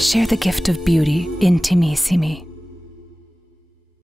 Share the gift of beauty intimissimi.